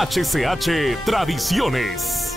HCH Tradiciones.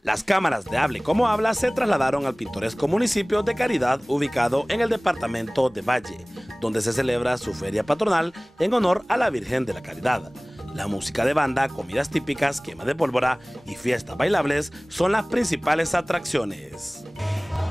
Las cámaras de Hable como Habla se trasladaron al pintoresco municipio de Caridad ubicado en el departamento de Valle, donde se celebra su feria patronal en honor a la Virgen de la Caridad. La música de banda, comidas típicas, quema de pólvora y fiestas bailables son las principales atracciones.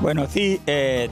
Bueno, sí, eh,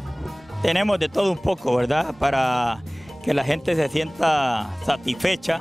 tenemos de todo un poco, ¿verdad? Para que la gente se sienta satisfecha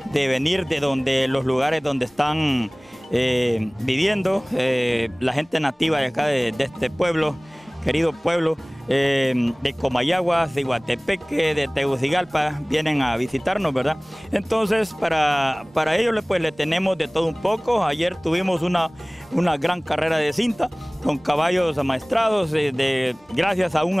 de venir de donde los lugares donde están eh, viviendo, eh, la gente nativa de acá de, este pueblo, querido pueblo, eh, de Comayaguas, de Iguatepeque, de Tegucigalpa, vienen a visitarnos, ¿verdad? Entonces, para, para ellos pues, le tenemos de todo un poco. Ayer tuvimos una, una gran carrera de cinta con caballos amaestrados, de, gracias a un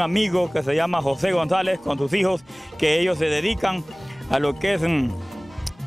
amigo que se llama José González, con sus hijos, que ellos se dedican a lo que es mm,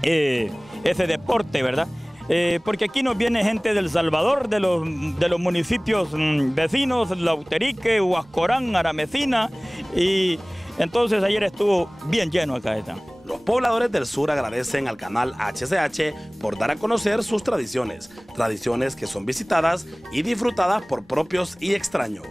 ese deporte, ¿verdad? Eh, porque aquí nos viene gente del Salvador, de los, de los municipios mm, vecinos, Lauterique, Huascorán, Aramecina, y entonces ayer estuvo bien lleno acá. Está. Los pobladores del sur agradecen al canal HCH por dar a conocer sus tradiciones, tradiciones que son visitadas y disfrutadas por propios y extraños.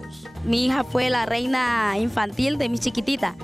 Mi hija fue la reina infantil de mi chiquitita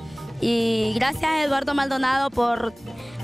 y gracias a Eduardo Maldonado por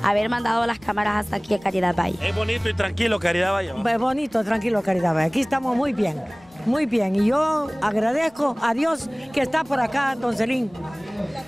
haber mandado las cámaras hasta aquí a Caridad Valle. Es bonito y tranquilo Caridad Valle. Es bonito, tranquilo Caridad Valle. Aquí estamos muy bien, muy bien. Y yo agradezco a Dios que está por acá, don Celín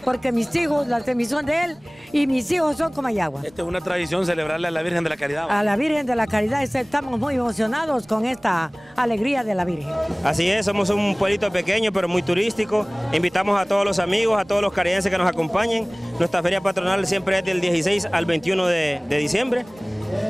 porque mis hijos, la emisión de él y mis hijos son como agua. Esta es una tradición celebrarle a la Virgen de la Caridad. A la Virgen de la Caridad, estamos muy emocionados con esta alegría de la Virgen. Así es, somos un pueblito pequeño pero muy turístico. Invitamos a todos los amigos, a todos los caridenses que nos acompañen. Nuestra feria patronal siempre es del 16 al 21 de, de diciembre.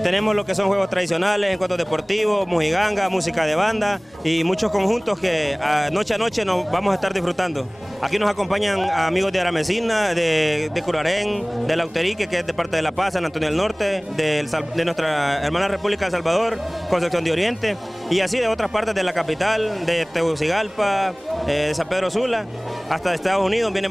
Tenemos lo que son juegos tradicionales, encuentros deportivos, mujiganga, música de banda y muchos conjuntos que noche a noche nos vamos a estar disfrutando. Aquí nos acompañan amigos de Aramecina, de, de Curarén, de Lauterique, que es de parte de La Paz, San Antonio del Norte, de, nuestra hermana República de Salvador, Concepción de Oriente, y así de otras partes de la capital, de Tegucigalpa, eh, de San Pedro Sula, hasta Estados Unidos, vienen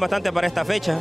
bastante para esta fecha.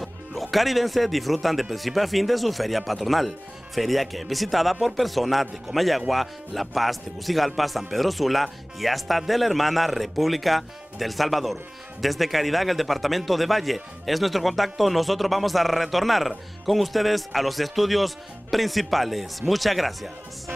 Caridenses disfrutan de principio a fin de su feria patronal, feria que es visitada por personas de Comayagua, La Paz, Tegucigalpa, San Pedro Sula y hasta de la hermana República del Salvador. Desde Caridad, en el departamento de Valle, es nuestro contacto. Nosotros vamos a retornar con ustedes a los estudios principales. Muchas gracias.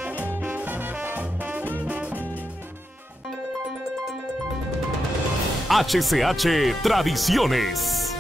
HCH Tradiciones.